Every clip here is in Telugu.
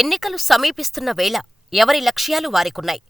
ఎన్నికలు సమీపిస్తున్న వేళ ఎవరి లక్ష్యాలు వారికున్నాయి.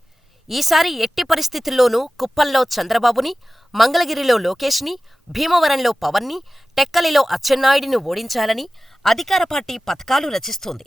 ఈసారి ఎట్టి పరిస్థితుల్లోనూ కుప్పంలో చంద్రబాబుని, మంగళగిరిలో లోకేష్ని, భీమవరంలో పవన్ని, టెక్కలిలో అచ్చెన్నాయుడిని ఓడించాలని అధికార పార్టీ పథకాలు రచిస్తోంది.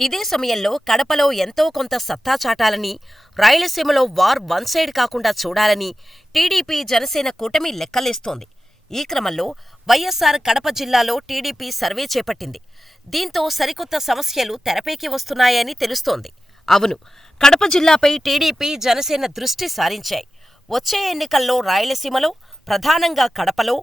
ఇదే సమయంలో కడపలో ఎంతో కొంత సత్తా చాటాలని, రాయలసీమలో వార్ వన్ సైడ్ కాకుండా చూడాలని టీడీపీ జనసేన కూటమి లెక్కలేస్తోంది. ఈ క్రమంలో వైఎస్సార్ కడప జిల్లాలో టీడీపీ సర్వే చేపట్టింది. దీంతో సరికొత్త సమస్యలు తెరపైకి వస్తున్నాయని తెలుస్తోంది. అవును, కడప జిల్లాపై టీడీపీ, జనసేన దృష్టి సారించాయి. వచ్చే ఎన్నికల్లో రాయలసీమలో, ప్రధానంగా కడపలో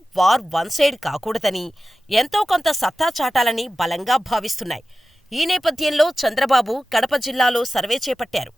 వార్ వన్ సైడ్ కాకూడదని, ఎంతో కొంత సత్తా చాటాలని బలంగా భావిస్తున్నాయి. ఈ నేపథ్యంలో చంద్రబాబు కడప జిల్లాలో సర్వే చేపట్టారు.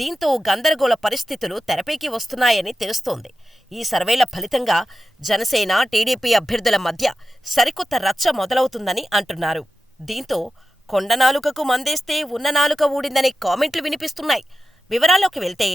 దీంతో గందరగోళ పరిస్థితులు తెరపైకి వస్తున్నాయని తెలుస్తోంది. ఈ సర్వేల ఫలితంగా జనసేన, టీడీపీ అభ్యర్థుల మధ్య సరికొత్త రచ్చ మొదలవుతుందని అంటున్నారు. దీంతో కొండ నాలుకకు మందేస్తే ఉన్న నాలుక ఊడిందనే కామెంట్లు వినిపిస్తున్నాయి. వివరాల్లోకి వెళ్తే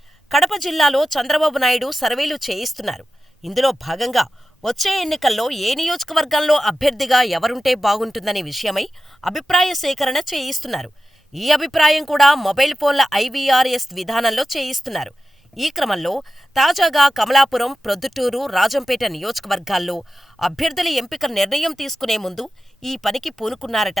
కడప జిల్లాలో చంద్రబాబు నాయుడు సర్వేలు చేయిస్తున్నారు. ఇందులో భాగంగా వచ్చే ఎన్నికల్లో ఏ నియోజకవర్గంలో అభ్యర్థిగా ఎవరుంటే బాగుంటుందనే విషయమై అభిప్రాయ సేకరణ చేయిస్తున్నారు. ఈ అభిప్రాయం కూడా మొబైల్ ఫోన్ల ఐవీఆర్ఎస్ విధానంలో చేయిస్తున్నారు. ఈ క్రమంలో తాజాగా కమలాపురం, ప్రొద్దుటూరు, రాజంపేట నియోజకవర్గాల్లో అభ్యర్థుల ఎంపిక నిర్ణయం తీసుకునే ముందు ఈ పనికి పూనుకున్నారట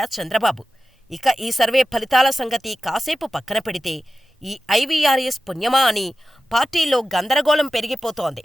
చంద్రబాబు. ఇక ఈ సర్వే ఫలితాల సంగతి కాసేపు పక్కన పెడితే ఈ ఐవీఆర్ఎస్ పుణ్యమా అని పార్టీలో గందరగోళం పెరిగిపోతోంది.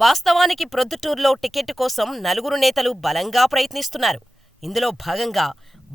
వాస్తవానికి ప్రొద్దుటూరులో టికెట్ కోసం నలుగురు నేతలు బలంగా ప్రయత్నిస్తున్నారు. ఇందులో భాగంగా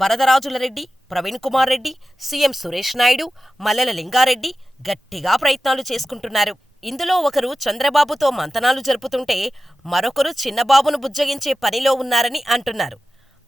వరదరాజులరెడ్డి, ప్రవీణ్ కుమార్ రెడ్డి, సీఎం సురేష్ నాయుడు, మల్లెల లింగారెడ్డి గట్టిగా ప్రయత్నాలు చేసుకుంటున్నారు. ఇందులో ఒకరు చంద్రబాబుతో మంతనాలు జరుపుతుంటే మరొకరు చిన్నబాబును బుజ్జగించే పనిలో ఉన్నారని అంటున్నారు.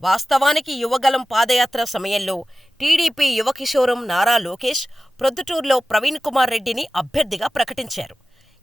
వాస్తవానికి యువగలం పాదయాత్ర సమయంలో టీడీపీ యువకిశోరం నారా లోకేష్ ప్రొద్దుటూరులో ప్రవీణ్ కుమార్ రెడ్డిని అభ్యర్థిగా ప్రకటించారు.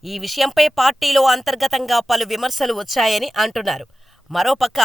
ఈ విషయంపై పార్టీలో అంతర్గతంగా పలు విమర్శలు వచ్చాయని అంటున్నారు. మరోపక్క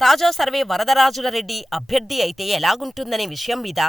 తాజా సర్వే వరదరాజులరెడ్డి అభ్యర్థి అయితే ఎలాగుంటుందనే విషయం మీద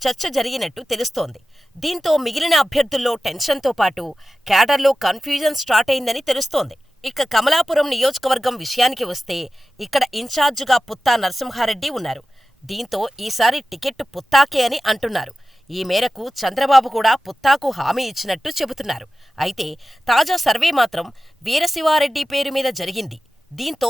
చర్చ జరిగినట్టు తెలుస్తోంది. దీంతో మిగిలిన అభ్యర్థుల్లో టెన్షన్తో పాటు క్యాడర్లో కన్ఫ్యూజన్ స్టార్ట్ అయిందని తెలుస్తోంది. ఇక కమలాపురం నియోజకవర్గం విషయానికి వస్తే ఇక్కడ ఇన్ఛార్జ్గా పుత్తా నరసింహారెడ్డి ఉన్నారు. దీంతో ఈసారి టికెట్ పుత్తాకే అని అంటున్నారు. ఈ మేరకు చంద్రబాబు కూడా పుత్తాకు హామీ ఇచ్చినట్టు చెబుతున్నారు. అయితే తాజా సర్వే మాత్రం వీరశివారెడ్డి పేరు మీద జరిగింది. దీంతో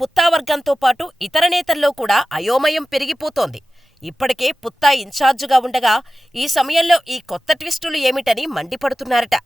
పుత్తా వర్గంతో పాటు ఇతర నేతల్లో కూడా అయోమయం పెరిగిపోతోంది. ఇప్పటికే పుత్తా ఇన్ఛార్జిగా ఉండగా ఈ సమయంలో ఈ కొత్త ట్విస్టులు ఏమిటని మండిపడుతున్నారట.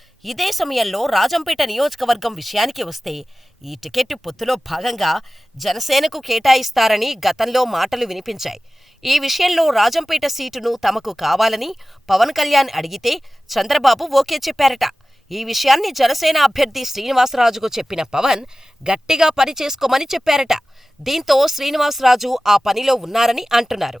ఇదే సమయంలో రాజంపేట నియోజకవర్గం విషయానికి వస్తే ఈ టికెట్ పొత్తులో భాగంగా జనసేనకు కేటాయిస్తారని గతంలో మాటలు వినిపించాయి. ఈ విషయంలో రాజంపేట సీటును తమకు కావాలని పవన్ కళ్యాణ్ అడిగితే చంద్రబాబు ఓకే చెప్పారట. ఈ విషయాన్ని జనసేన అభ్యర్థి శ్రీనివాసరాజుకు చెప్పిన పవన్ గట్టిగా పని చేసుకోమని చెప్పారట. దీంతో శ్రీనివాసరాజు ఆ పనిలో ఉన్నారని అంటున్నారు.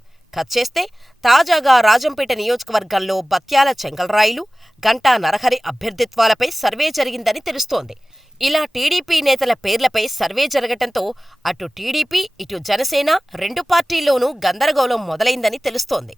కచ్చేస్తే తాజాగా రాజంపేట నియోజకవర్గంలో బత్యాల చెంగల్రాయులు, గంటా నరహరి అభ్యర్థిత్వాలపై సర్వే జరిగిందని తెలుస్తోంది. ఇలా టీడీపీ నేతల పేర్లపై సర్వే జరగటంతో అటు టీడీపీ, ఇటు జనసేన రెండు పార్టీల్లోనూ గందరగోళం మొదలైందని తెలుస్తోంది.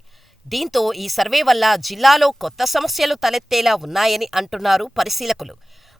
దీంతో ఈ సర్వే వల్ల జిల్లాలో కొత్త సమస్యలు తలెత్తేలా ఉన్నాయని అంటున్నారు పరిశీలకులు.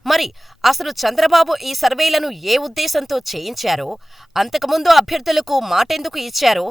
మరి అసలు చంద్రబాబు ఈ సర్వేలను ఏ ఉద్దేశంతో చేయించారో, అంతకుముందు అభ్యర్థులకు మాటెందుకు ఇచ్చారో,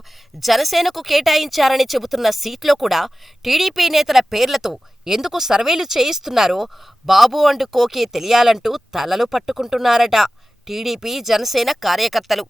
జనసేనకు కేటాయించారని చెబుతున్న సీట్లో కూడా టీడీపీ నేతల పేర్లతో ఎందుకు సర్వేలు చేయిస్తున్నారో బాబు అండ్ కోకే తెలియాలంటూ తలలు పట్టుకుంటున్నారట టీడీపీ, జనసేన కార్యకర్తలు.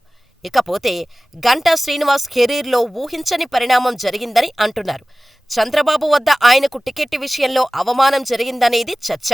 ఇకపోతే గంటా శ్రీనివాస్ కెరీర్లో ఊహించని పరిణామం జరిగిందని అంటున్నారు. చంద్రబాబు వద్ద ఆయనకు టికెట్ విషయంలో అవమానం జరిగిందనేది చర్చ.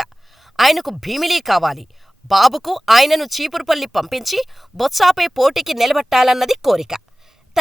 ఆయనకు భీమిలీ కావాలి. బాబుకు ఆయనను చీపురుపల్లి పంపించి బొత్సాపై పోటీకి నిలబెట్టాలన్నది కోరిక.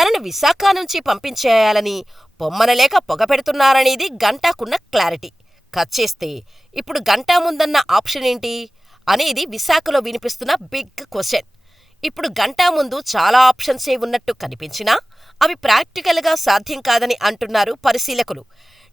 తనను విశాఖ నుంచి పంపించేయాలని పొమ్మనలేక పొగపెడుతున్నారనేది గంటాకున్న క్లారిటీ. కచ్చేస్తే ఇప్పుడు గంటా ముందన్న ఆప్షనేంటి అనేది విశాఖలో వినిపిస్తున్న బిగ్ క్వశ్చన్. ఇప్పుడు గంటా ముందు చాలా ఆప్షన్సే ఉన్నట్టు కనిపించినా అవి ప్రాక్టికల్గా సాధ్యం కాదని అంటున్నారు పరిశీలకులు.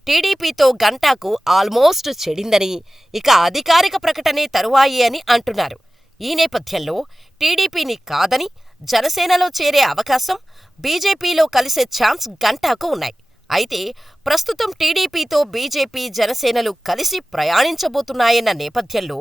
టీడీపీతో గంటాకు ఆల్మోస్ట్ చెడిందని, ఇక అధికారిక ప్రకటనే తరువాయి అని అంటున్నారు. ఈ నేపథ్యంలో టీడీపీని కాదని జనసేనలో చేరే అవకాశం, బీజేపీలో కలిసే ఛాన్స్ గంటాకు ఉన్నాయి. అయితే ప్రస్తుతం టీడీపీతో బీజేపీ, జనసేనలు కలిసి ప్రయాణించబోతున్నాయన్న నేపథ్యంలో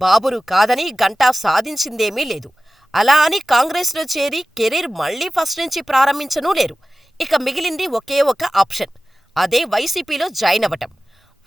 బాబును కాదని గంటా సాధించిందేమీ లేదు. అలా అని కాంగ్రెస్లో చేరి కెరీర్ మళ్ళీ ఫస్ట్ నుంచి ప్రారంభించనూ లేరు. ఇక మిగిలింది ఒకే ఒక ఆప్షన్. అదే వైసీపీలో జాయిన్ అవ్వటం.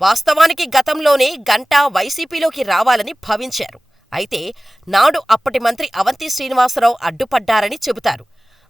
వాస్తవానికి గతంలోనే గంటా వైసీపీలోకి రావాలని భావించారు. అయితే నాడు అప్పటి మంత్రి అవంతి శ్రీనివాసరావు అడ్డుపడ్డారని చెబుతారు.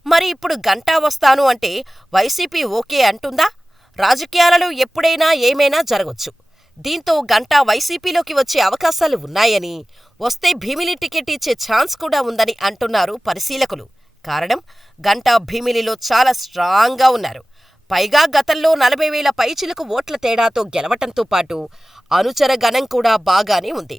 మరి ఇప్పుడు గంటా వస్తాను అంటే వైసీపీ ఓకే అంటుందా? రాజకీయాలలో ఎప్పుడైనా ఏమైనా జరగొచ్చు. దీంతో గంటా వైసీపీలోకి వచ్చే అవకాశాలు ఉన్నాయని, వస్తే భీమిలి టికెట్ ఇచ్చే ఛాన్స్ కూడా ఉందని అంటున్నారు పరిశీలకులు. కారణం గంటా భీమిలిలో చాలా స్ట్రాంగ్గా ఉన్నారు. పైగా గతంలో నలభై వేల పైచిలకు ఓట్ల తేడాతో గెలవటంతో పాటు అనుచర గణం కూడా బాగానే ఉంది.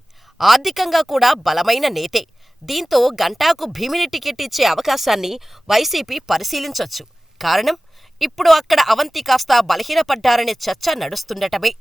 ఆర్థికంగా కూడా బలమైన నేతే. దీంతో గంటాకు భీమిలి టికెట్ ఇచ్చే అవకాశాన్ని వైసీపీ పరిశీలించొచ్చు. కారణం ఇప్పుడు అక్కడ అవంతి కాస్త బలహీనపడ్డారనే చర్చ నడుస్తుండటమే.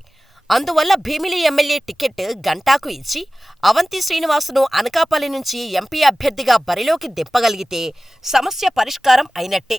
అందువల్ల భీమిలి ఎమ్మెల్యే టికెట్ గంటాకు ఇచ్చి అవంతి శ్రీనివాస్ను అనకాపల్లి నుంచి ఎంపీ అభ్యర్థిగా బరిలోకి దింపగలిగితే సమస్య పరిష్కారం అయినట్టే.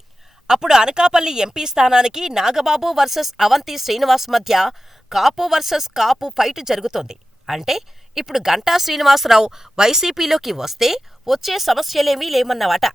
అప్పుడు అనకాపల్లి ఎంపీ స్థానానికి నాగబాబు వర్సెస్ అవంతి శ్రీనివాస్ మధ్య కాపు వర్సెస్ కాపు ఫైట్ జరుగుతోంది. అంటే ఇప్పుడు గంటా శ్రీనివాసరావు వైసీపీలోకి వస్తే వచ్చే సమస్యలేమీ లేవన్నమాట.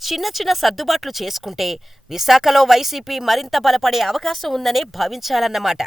చిన్న చిన్న సర్దుబాట్లు చేసుకుంటే విశాఖలో వైసీపీ మరింత బలపడే అవకాశం ఉందనే భావించాలన్నమాట.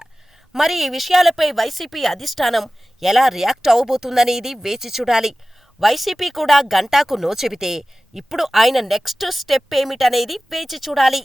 మరి ఈ విషయాలపై వైసీపీ అధిష్టానం ఎలా రియాక్ట్ అవబోతుందనేది వేచి చూడాలి. వైసీపీ కూడా గంటాకు నో చెబితే ఇప్పుడు ఆయన నెక్స్ట్ స్టెప్ ఏమిటనేది వేచి చూడాలి.